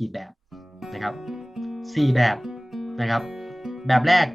กี่แบบนะครับ4แบบนะครับ แบบแรก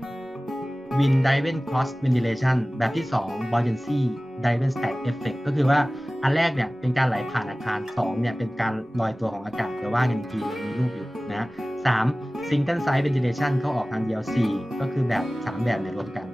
Wind Driven Cross Ventilation แบบที่ 2 Buoyancy Driven Stack Effect ก็คือว่าอันแรกเนี่ยเป็นการไหลผ่านอาคาร 2 เนี่ยเป็นการลอยตัวของอากาศเดี๋ยวว่ากันอีกทีมีรูปอยู่นะสาม Single Side Ventilation เข้าออกทางเดียว 4 ก็คือแบบ 3 แบบเนี่ยรวมกัน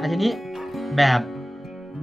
อันทีนี้แบบ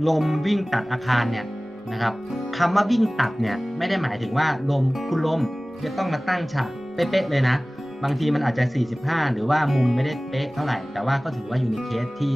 ลมวิ่งตัดอาคารเนี่ยนะครับคำว่าวิ่งตัดเนี่ยไม่ได้หมายถึงว่าลมคุณลม จะต้องมาตั้งฉากเป๊ะๆเลยนะ บางทีมันอาจจะ 45 หรือว่ามุมไม่ได้เป๊ะเท่าไหร่ แต่ว่าก็ถือว่าอยู่ในเคสที่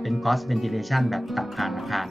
เป็น cross ventilation แบบตัดผ่านอาคาร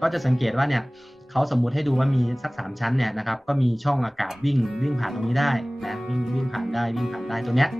ก็จะสังเกตว่าเนี่ยเขาสมมุติให้ดูว่ามีสัก 3 ชั้นเนี่ยนะครับ ก็มีช่องอากาศวิ่งวิ่งผ่านตรงนี้ได้นะวิ่งวิ่งผ่านได้วิ่งผ่านได้ตัวเนี้ย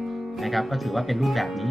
นะครับก็ถือว่าเป็นรูปแบบนี้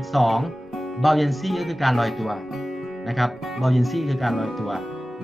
2 buoyancy ก็คือการลอยตัวนะครับ buoyancy คือการลอยตัว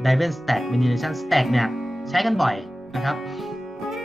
dive stack ventilation stack เนี่ยใช้กันบ่อยนะครับ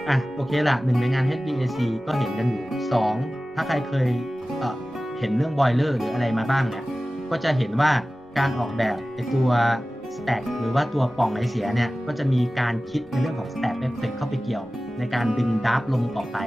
อะโอเคละหนึ่งในงาน HVAC ก็เห็นกันอยู่2ถ้าใครเคยเเห็นเรื่องบอยเลอร์หรืออะไรมาบ้างเนี่ย ก็จะเห็นว่าการออกแบบไอตัว stack หรือว่าตัวป่องไอเสียเนี่ย ก็จะมีการคิดในเรื่องของ stack effect เข้าไปเกี่ยว ในการดึงดับลมออกไป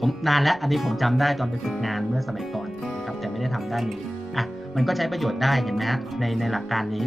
ผมนานแล้วอันนี้ผมจำได้ตอนไปฝึกงานเมื่อสมัยก่อนนะครับแต่ไม่ได้ทำด้านนี้อะมันก็ใช้ประโยชน์ได้เห็นไหมฮะในในหลักการนี้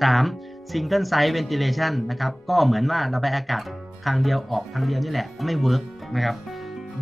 3. single side ventilation นะครับก็เหมือนว่าระบายอากาศทางเดียวออกทางเดียวนี่แหละไม่เวิร์กนะครับ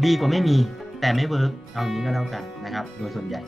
ดีกว่าไม่มีแต่ไม่เวิร์กเอาอย่างนี้ก็แล้วกันนะครับโดยส่วนใหญ่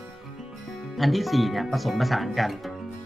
อันที่4เนี่ยผสมผสานกัน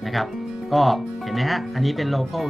นะครับก็เห็นไหมฮะอันนี้เป็น local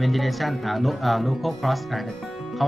ventilation อ่า lo- อ่า local cross อ่าเขา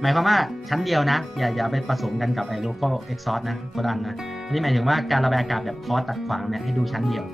หมายความว่าชั้นเดียวนะ อย่าอย่าไปผสมกันกับไอ้ local exhaust นะโคดันนะอันนี้หมายถึงว่าการระบายอากาศแบบคอสตัดขวางเนี่ยให้ดูชั้นเดียว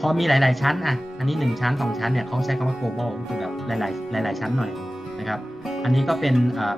พอมีหลาย ๆ ชั้นอะ อันนี้ 1 ชั้น 2 ชั้นเนี่ยเขาใช้คำว่า global ก็คือแบบหลาย ๆ หลาย ๆ ชั้นหน่อยนะครับ อันนี้ก็เป็น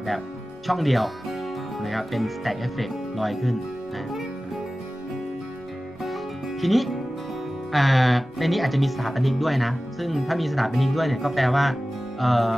แบบช่องเดียวนะครับ เป็น stack effect ลอยขึ้นนะทีนี้อ่าในนี้อาจจะมีสถาปนิกด้วยนะ ซึ่งถ้ามีสถาปนิกด้วยเนี่ยก็แปลว่าอ่อ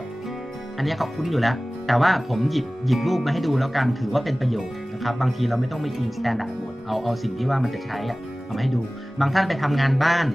อันนี้เขาคุ้นอยู่แล้ว แต่ว่าผมหยิบหยิบรูปมาให้ดูแล้วกันถือว่าเป็นประโยชน์นะครับบางทีเราไม่ต้องไปอิงสแตนดาร์ดหมดเอาเอาสิ่งที่ว่ามันจะใช้อะเอามาให้ดู บางท่านไปทำงานบ้าน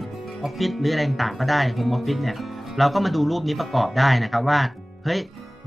ออฟฟิศหรืออะไรต่างก็ได้โฮมออฟฟิศเนี่ยเราก็มาดูรูปนี้ประกอบได้นะครับว่าเฮ้ย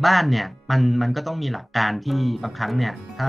บ้านเนี่ยมันมันก็ต้องมีหลักการที่บางครั้งเนี่ยถ้า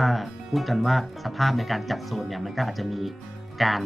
พูดกันว่าสภาพในการจัดโซนเนี่ยมันก็อาจจะมีการ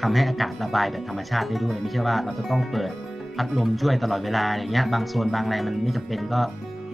ทำให้อากาศระบายแบบธรรมชาติได้ด้วย ไม่ใช่ว่าเราจะต้องเปิดพัดลมช่วยตลอดเวลาอย่างเงี้ยบางโซนบางอะไรมันไม่จำเป็นก็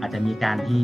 อาจจะมีการที่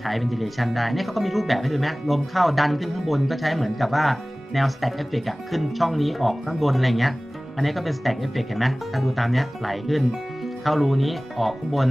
ใช้ ventilation ได้เนี่ยเขาก็มีรูปแบบให้ดูไหมลมเข้าดันขึ้นข้างบนก็ใช้เหมือนกับว่าแนว stack effect อะขึ้นช่องนี้ออกข้างบนอะไรเงี้ย อันนี้ก็เป็น stack effect เห็นไหมถ้าดูตามเนี้ยไหลขึ้น เข้ารูนี้ออกข้างบน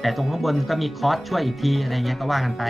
แต่ตรงข้างบนก็มีคอร์สช่วยอีกทีอะไรเงี้ยก็ว่ากันไป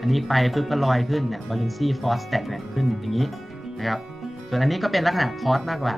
อันนี้ไปปุ๊บก็ลอยขึ้นเนี่ย buoyancy force stack เนี่ยขึ้นอย่างนี้นะครับ ส่วนอันนี้ก็เป็นลักษณะคอร์สมากกว่า